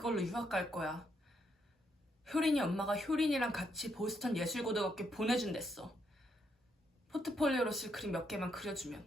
그걸로 유학 갈 거야. 효린이 엄마가 효린이랑 같이 보스턴 예술고등학교 보내준댔어. 포트폴리오로 쓸 그림 몇 개만 그려주면.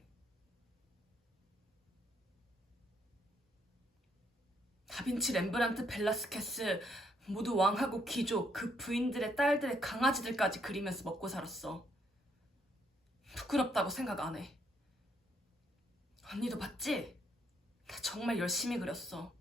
다빈치, 렘브란트, 벨라스케스 모두 왕하고 귀족, 그 부인들의 딸들의 강아지들까지 그리면서 먹고 살았어. 부끄럽다고 생각 안 해. 언니도 봤지? 나 정말 열심히 그렸어.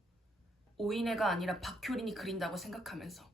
오인혜가 아니라 박효린이 그린다고 생각하면서.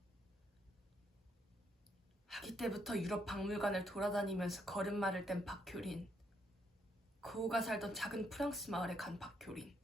아기 때부터 유럽 박물관을 돌아다니면서 걸음마를 뗀 박효린. 고우가 살던 작은 프랑스 마을에 간 박효린.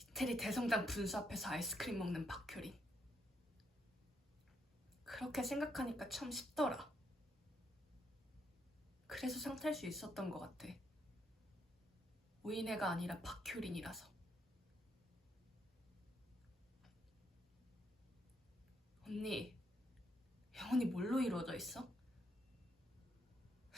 이태리 대성당 분수 앞에서 아이스크림 먹는 박효린. 그렇게 생각하니까 참 쉽더라. 그래서 상탈 수 있었던 것 같아. 오인혜가 아니라 박효린이라서. 언니, 영혼이 뭘로 이루어져 있어?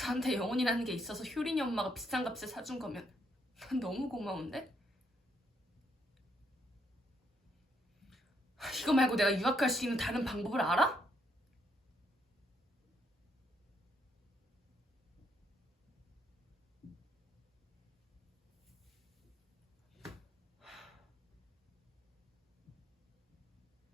나한테 영혼이라는 게 있어서 효린이 엄마가 비싼 값에 사준 거면 난 너무 고마운데? 이거 말고 내가 유학할 수 있는 다른 방법을 알아?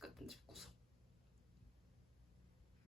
같은 집 구석.